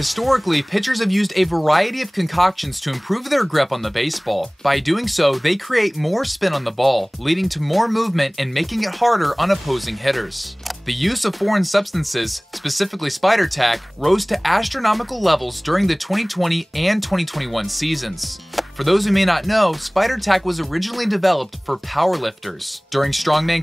Historically, pitchers have used a variety of concoctions to improve their grip on the baseball. By doing so, they create more spin on the ball, leading to more movement and making it harder on opposing hitters. The use of foreign substances, specifically spider tack, rose to astronomical levels during the 2020 and 2021 seasons. For those who may not know, spider tack was originally developed for powerlifters. During strongman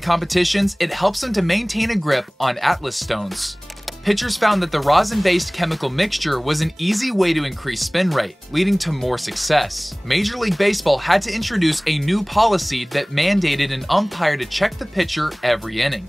competitions, it helps them to maintain a grip on atlas stones pitchers found that the rosin-based chemical mixture was an easy way to increase spin rate, leading to more success. Major League Baseball had to introduce a new policy that mandated an umpire to check the pitcher every inning.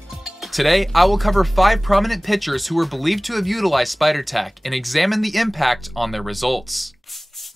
Today, I will cover 5 prominent pitchers who were believed to have utilized spider tack and examine the impact on their results.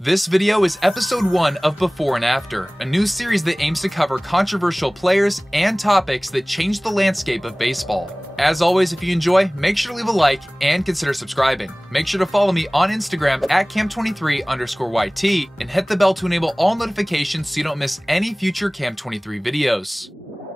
This video is episode 1 of Before and After, a new series that aims to cover controversial players and topics that change the landscape of baseball. As always, if you enjoy, make sure to leave a like and consider subscribing. Make sure to follow me on Instagram at cam23 underscore YT and hit the bell to enable all notifications so you don't miss any future Cam23 videos.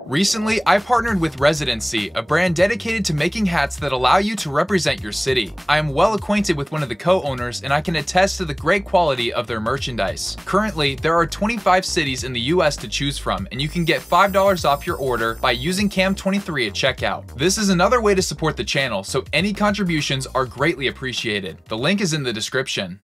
Recently, I partnered with Residency, a brand dedicated to making hats that allow you to represent your city. I am well acquainted with one of the co-owners and I can attest to the great quality of their merchandise. Currently, there are 25 cities in the US to choose from and you can get $5 off your order by using CAM23 at checkout. This is another way to support the channel, so any contributions are greatly appreciated. The link is in the description.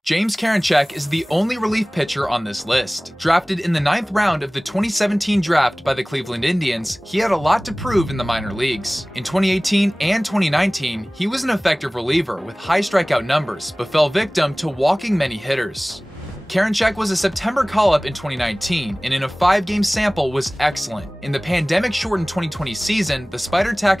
James Karinchak is the only relief pitcher on this list. Drafted in the ninth round of the 2017 draft by the Cleveland Indians, he had a lot to prove in the minor leagues. In 2018 and 2019, he was an effective reliever with high strikeout numbers, but fell victim to walking many hitters. Karinchak was a September call-up in 2019, and in a five-game sample was excellent. In the pandemic-shortened 2020 season, the Spider Tack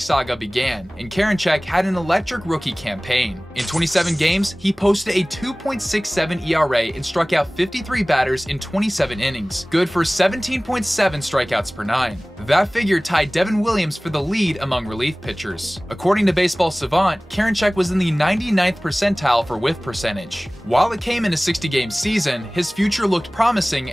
saga began, and Karinchak had an electric rookie campaign. In 27 games, he posted a 2.67 ERA and struck out 53 batters in 27 innings, good for 17.7 strikeouts per nine. That figure tied Devin Williams for the lead among relief pitchers. According to Baseball Savant, Karinchak was in the 99th percentile for whiff percentage. While it came in a 60-game season, his future looked promising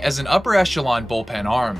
as an upper echelon bullpen arm.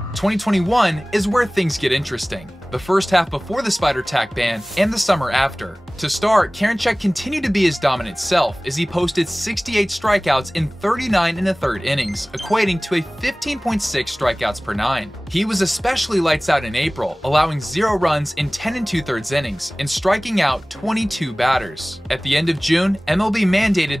2021 is where things get interesting the first half before the spider tack ban, and the summer after. To start, Karinchak continued to be his dominant self as he posted 68 strikeouts in 39 and a third innings, equating to a 15.6 strikeouts per nine. He was especially lights out in April, allowing zero runs in 10 and 2 thirds innings and striking out 22 batters. At the end of June, MLB mandated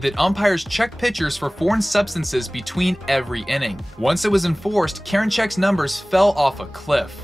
that umpires check pitchers for foreign substances between every inning. Once it was enforced, Karinchak's numbers fell off a cliff.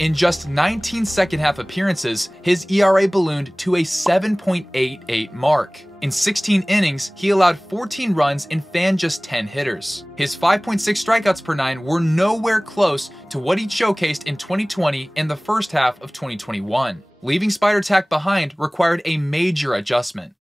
In just 19 second half appearances, his ERA ballooned to a 7.88 mark. In 16 innings, he allowed 14 runs and fanned just 10 hitters. His 5.6 strikeouts per nine were nowhere close to what he showcased in 2020 and the first half of 2021. Leaving Spider Tack behind required a major adjustment.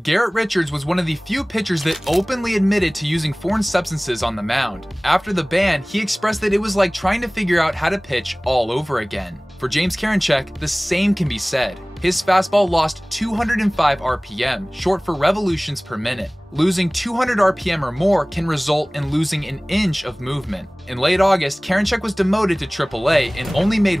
Garrett Richards was one of the few pitchers that openly admitted to using foreign substances on the mound. After the ban, he expressed that it was like trying to figure out how to pitch all over again. For James Karinchak, the same can be said. His fastball lost 205 RPM, short for revolutions per minute. Losing 200 RPM or more can result in losing an inch of movement. In late August, Karinchak was demoted to AAA and only made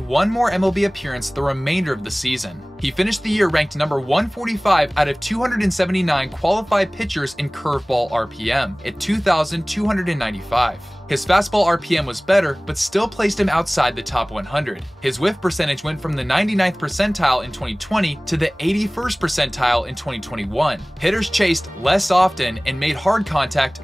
one more MLB appearance the remainder of the season. He finished the year ranked number 145 out of 279 qualified pitchers in curveball RPM at 2,295. His fastball RPM was better, but still placed him outside the top 100. His whiff percentage went from the 99th percentile in 2020 to the 81st percentile in 2021. Hitters chased less often and made hard contact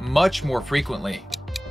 much more frequently.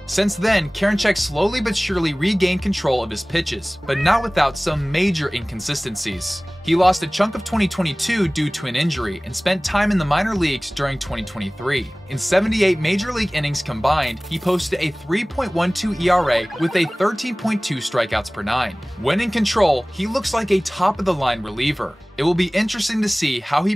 Since then, Karinchak slowly but surely regained control of his pitches, but not without some major inconsistencies. He lost a chunk of 2022 due to an injury and spent time in the minor leagues during 2023. In 78 major league innings combined, he posted a 3.12 ERA with a 13.2 strikeouts per nine. When in control, he looks like a top of the line reliever. It will be interesting to see how he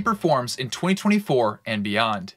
performs in 2024 and beyond.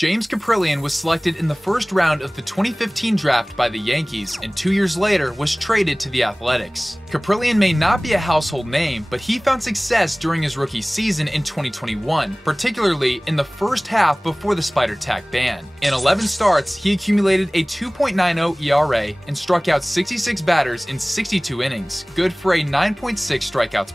James Kaprielian was selected in the first round of the 2015 draft by the Yankees and two years later was traded to the Athletics. Kaprielian may not be a household name, but he found success during his rookie season in 2021, particularly in the first half before the Spider Tack ban. In 11 starts, he accumulated a 2.90 ERA and struck out 66 batters in 62 innings, good for a 9.6 strikeouts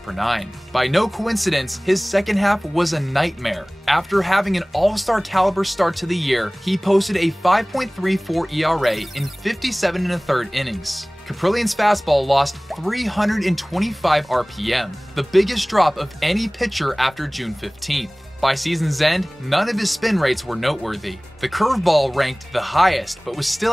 per nine. By no coincidence, his second half was a nightmare. After having an all-star caliber start to the year, he posted a 5.34 ERA in 57 and a third innings. Kaprielian's fastball lost 325 RPM, the biggest drop of any pitcher after June 15th. By season's end, none of his spin rates were noteworthy. The curveball ranked the highest, but was still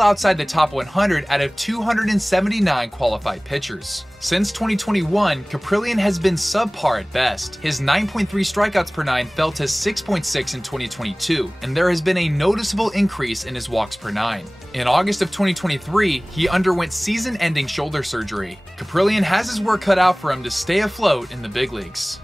outside the top 100 out of 279 qualified pitchers. Since 2021, Kaprielian has been subpar at best. His 9.3 strikeouts per nine fell to 6.6 in 2022, and there has been a noticeable increase in his walks per nine. In August of 2023, he underwent season-ending shoulder surgery. Kaprielian has his work cut out for him to stay afloat in the big leagues.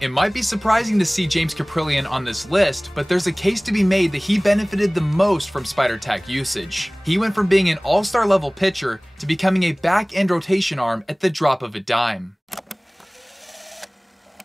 It might be surprising to see James Kaprielian on this list, but there's a case to be made that he benefited the most from Spider Tack usage. He went from being an all-star level pitcher to becoming a back-end rotation arm at the drop of a dime.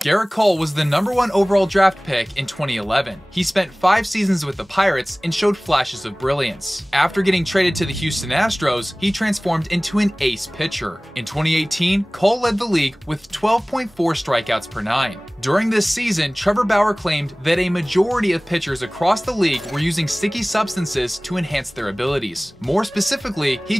Gerrit Cole was the number one overall draft pick in 2011. He spent five seasons with the Pirates and showed flashes of brilliance. After getting traded to the Houston Astros, he transformed into an ace pitcher. In 2018, Cole led the league with 12.4 strikeouts per nine. During this season, Trevor Bauer claimed that a majority of pitchers across the league were using sticky substances to enhance their abilities. More specifically, he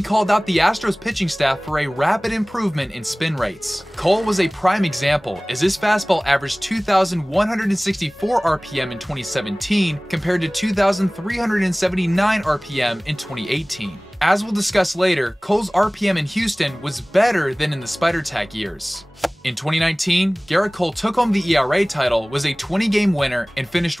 called out the Astros pitching staff for a rapid improvement in spin rates. Cole was a prime example, as his fastball averaged 2,164 RPM in 2017 compared to 2,379 RPM in 2018. As we'll discuss later, Cole's RPM in Houston was better than in the Spider Tack years. In 2019, Gerrit Cole took home the ERA title, was a 20-game winner, and finished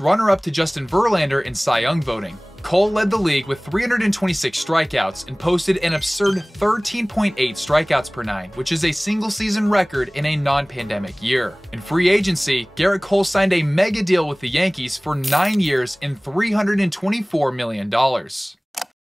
runner-up to Justin Verlander in Cy Young voting. Cole led the league with 326 strikeouts and posted an absurd 13.8 strikeouts per nine, which is a single season record in a non-pandemic year. In free agency, Gerrit Cole signed a mega deal with the Yankees for 9 years and $324 million.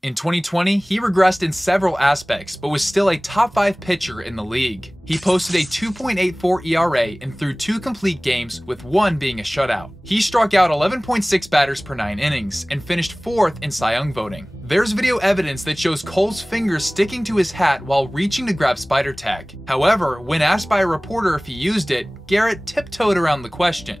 In 2020, he regressed in several aspects, but was still a top 5 pitcher in the league. He posted a 2.84 ERA and threw two complete games, with one being a shutout. He struck out 11.6 batters per 9 innings, and finished 4th in Cy Young voting. There's video evidence that shows Cole's fingers sticking to his hat while reaching to grab Spider Tack. However, when asked by a reporter if he used it, Gerrit tiptoed around the question.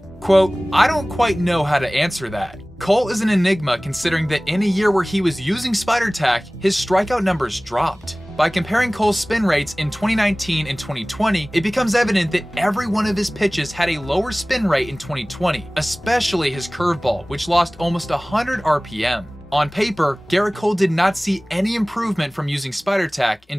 Quote, I don't quite know how to answer that. Cole is an enigma considering that in a year where he was using Spider Tack, his strikeout numbers dropped. By comparing Cole's spin rates in 2019 and 2020, it becomes evident that every one of his pitches had a lower spin rate in 2020, especially his curveball, which lost almost 100 RPM. On paper, Gerrit Cole did not see any improvement from using Spider Tack in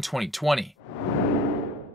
2020.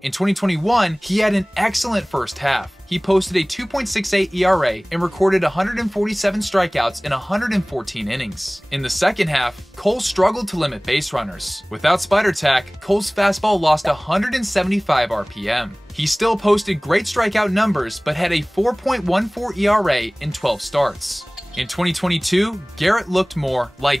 In 2021, he had an excellent first half. He posted a 2.68 ERA and recorded 147 strikeouts in 114 innings. In the second half, Cole struggled to limit base runners. Without Spider Tack, Cole's fastball lost 175 RPM. He still posted great strikeout numbers, but had a 4.14 ERA in 12 starts. In 2022, Gerrit looked more like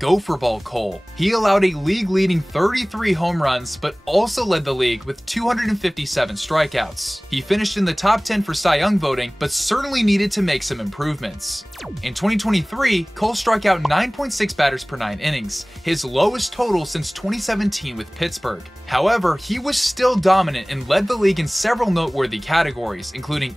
Gopher Ball Cole. He allowed a league-leading 33 home runs, but also led the league with 257 strikeouts. He finished in the top 10 for Cy Young voting, but certainly needed to make some improvements. In 2023, Cole struck out 9.6 batters per 9 innings, his lowest total since 2017 with Pittsburgh. However, he was still dominant and led the league in several noteworthy categories, including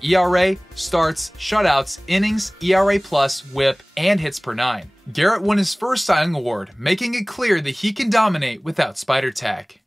ERA, starts, shutouts, innings, ERA+, whip, and hits per 9. Gerrit won his first Young Award, making it clear that he can dominate without Spider Tack.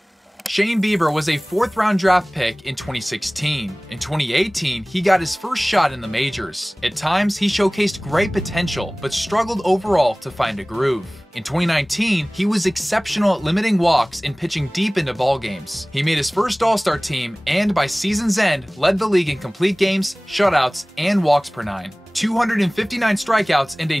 Shane Bieber was a fourth round draft pick in 2016. In 2018, he got his first shot in the majors. At times, he showcased great potential, but struggled overall to find a groove. In 2019, he was exceptional at limiting walks and pitching deep into ballgames. He made his first All-Star team and by season's end led the league in complete games, shutouts, and walks per nine. 259 strikeouts and a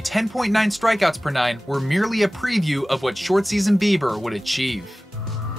10.9 strikeouts per nine were merely a preview of what short season Bieber would achieve.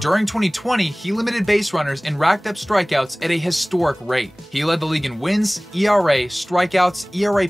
During 2020, he limited base runners and racked up strikeouts at a historic rate. He led the league in wins, ERA, strikeouts, ERA+,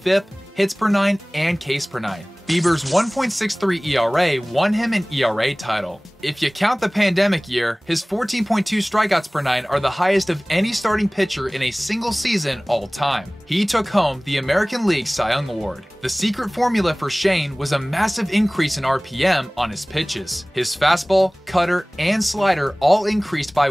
FIP, hits per 9, and Ks per 9. Bieber's 1.63 ERA won him an ERA title. If you count the pandemic year, his 14.2 strikeouts per nine are the highest of any starting pitcher in a single season all time. He took home the American League Cy Young Award. The secret formula for Shane was a massive increase in RPM on his pitches. His fastball, cutter, and slider all increased by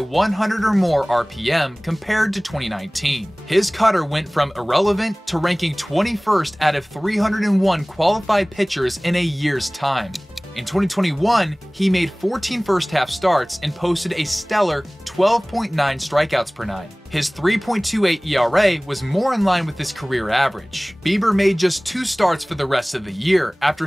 100 or more RPM compared to 2019. His cutter went from irrelevant to ranking 21st out of 301 qualified pitchers in a year's time. In 2021, he made 14 first half starts and posted a stellar 12.9 strikeouts per nine. His 3.28 ERA was more in line with his career average. Bieber made just two starts for the rest of the year after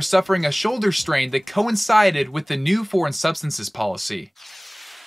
suffering a shoulder strain that coincided with the new foreign substances policy.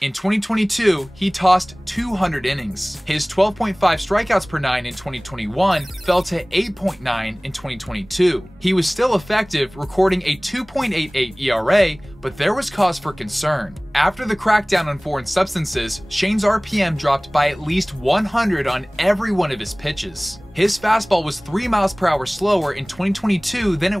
In 2022, he tossed 200 innings. His 12.5 strikeouts per nine in 2021 fell to 8.9 in 2022. He was still effective, recording a 2.88 ERA, but there was cause for concern. After the crackdown on foreign substances, Shane's RPM dropped by at least 100 on every one of his pitches. His fastball was 3 miles per hour slower in 2022 than it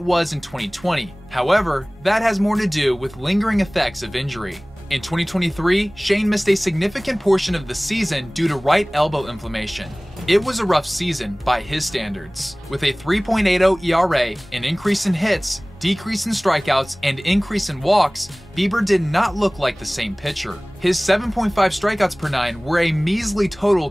was in 2020. However, that has more to do with lingering effects of injury. In 2023, Shane missed a significant portion of the season due to right elbow inflammation. It was a rough season by his standards. With a 3.80 ERA, an increase in hits, decrease in strikeouts, and increase in walks, Bieber did not look like the same pitcher. His 7.5 strikeouts per nine were a measly total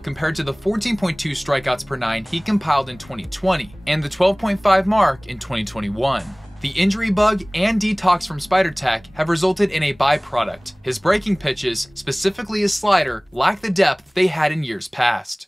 compared to the 14.2 strikeouts per nine he compiled in 2020 and the 12.5 mark in 2021. The injury bug and detox from Spider Tack have resulted in a byproduct. His breaking pitches, specifically his slider, lack the depth they had in years past.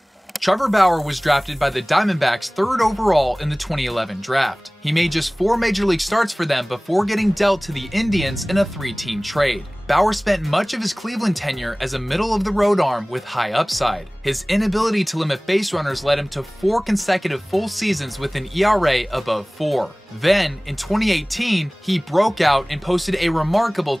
Trevor Bauer was drafted by the Diamondbacks third overall in the 2011 draft. He made just four major league starts for them before getting dealt to the Indians in a three team trade. Bauer spent much of his Cleveland tenure as a middle of the road arm with high upside. His inability to limit base runners led him to four consecutive full seasons with an ERA above 4. Then, in 2018, he broke out and posted a remarkable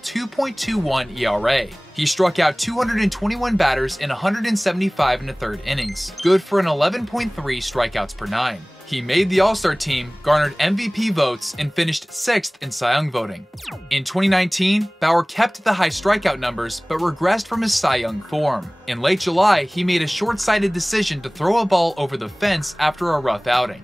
2.21 ERA. He struck out 221 batters in 175 and a third innings, good for an 11.3 strikeouts per nine. He made the All Star team, garnered MVP votes, and finished sixth in Cy Young voting. In 2019, Bauer kept the high strikeout numbers but regressed from his Cy Young form. In late July, he made a short sighted decision to throw a ball over the fence after a rough outing.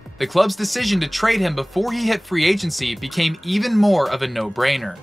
The club's decision to trade him before he hit free agency became even more of a no brainer.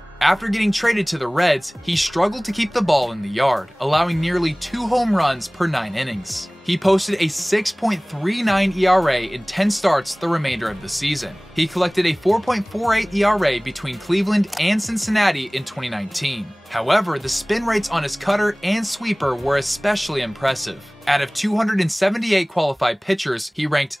After getting traded to the Reds, he struggled to keep the ball in the yard, allowing nearly two home runs per nine innings. He posted a 6.39 ERA in 10 starts the remainder of the season. He collected a 4.48 ERA between Cleveland and Cincinnati in 2019. However, the spin rates on his cutter and sweeper were especially impressive. Out of 278 qualified pitchers, he ranked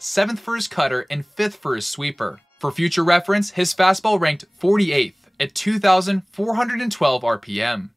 7th for his cutter and 5th for his sweeper. For future reference, his fastball ranked 48th at 2,412 RPM.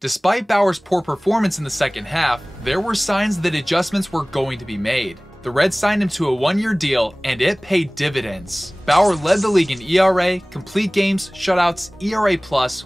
Despite Bauer's poor performance in the second half, there were signs that adjustments were going to be made. The Reds signed him to a one-year deal, and it paid dividends. Bauer led the league in ERA, complete games, shutouts, ERA+,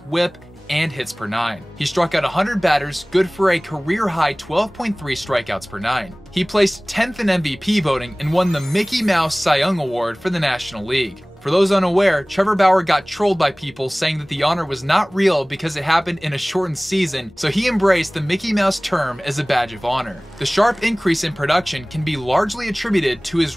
WHIP, and hits per nine. He struck out 100 batters, good for a career-high 12.3 strikeouts per nine. He placed 10th in MVP voting and won the Mickey Mouse Cy Young Award for the National League. For those unaware, Trevor Bauer got trolled by people saying that the honor was not real because it happened in a shortened season, so he embraced the Mickey Mouse term as a badge of honor. The sharp increase in production can be largely attributed to his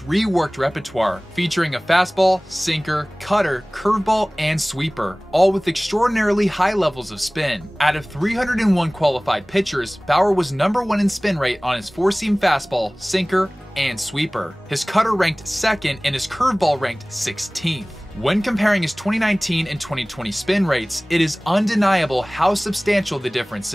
reworked repertoire, featuring a fastball, sinker, cutter, curveball, and sweeper, all with extraordinarily high levels of spin. Out of 301 qualified pitchers, Bauer was number one in spin rate on his four-seam fastball, sinker, and sweeper. His cutter ranked second and his curveball ranked 16th. When comparing his 2019 and 2020 spin rates, it is undeniable how substantial the difference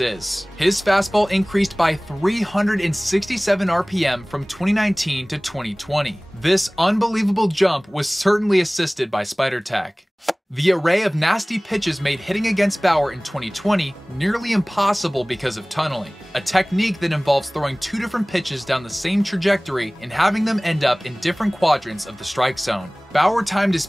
is. His fastball increased by 367 RPM from 2019 to 2020. This unbelievable jump was certainly assisted by Spider Tack. The array of nasty pitches made hitting against Bauer in 2020 nearly impossible because of tunneling, a technique that involves throwing two different pitches down the same trajectory and having them end up in different quadrants of the strike zone. Bauer timed his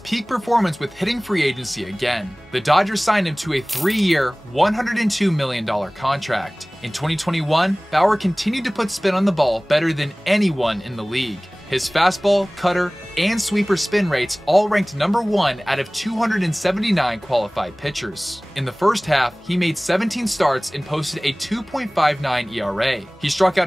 peak performance with hitting free agency again. The Dodgers signed him to a three-year, $102 million contract. In 2021, Bauer continued to put spin on the ball better than anyone in the league. His fastball, cutter, and sweeper spin rates all ranked number one out of 279 qualified pitchers. In the first half, he made 17 starts and posted a 2.59 ERA. He struck out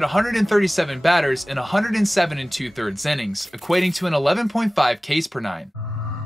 137 batters in 107 and two-thirds innings, equating to an 11.5 Ks per nine.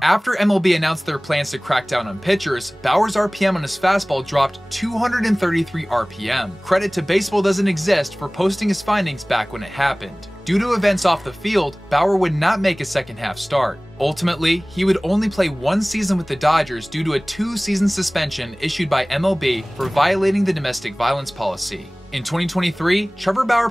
After MLB announced their plans to crack down on pitchers, Bauer's RPM on his fastball dropped 233 RPM. Credit to Baseball Doesn't Exist for posting his findings back when it happened. Due to events off the field, Bauer would not make a second half start. Ultimately, he would only play one season with the Dodgers due to a two season suspension issued by MLB for violating the domestic violence policy. In 2023, Trevor Bauer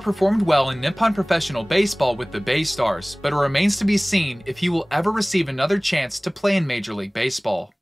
performed well in Nippon Professional Baseball with the Bay Stars, but it remains to be seen if he will ever receive another chance to play in Major League Baseball.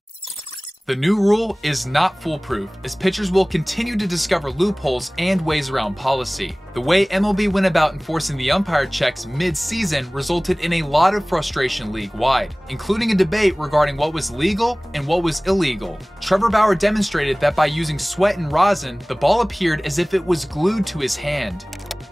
The new rule is not foolproof, as pitchers will continue to discover loopholes and ways around policy. The way MLB went about enforcing the umpire checks mid-season resulted in a lot of frustration league-wide, including a debate regarding what was legal and what was illegal. Trevor Bauer demonstrated that by using sweat and rosin, the ball appeared as if it was glued to his hand.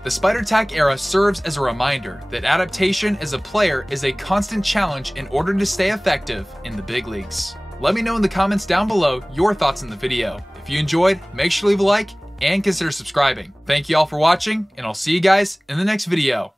The Spider Tack era serves as a reminder that adaptation as a player is a constant challenge in order to stay effective in the big leagues. Let me know in the comments down below your thoughts on the video. If you enjoyed, make sure to leave a like and consider subscribing. Thank you all for watching, and I'll see you guys in the next video.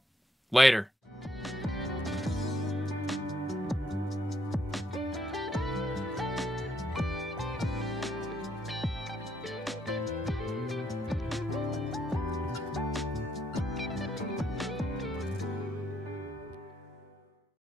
Later.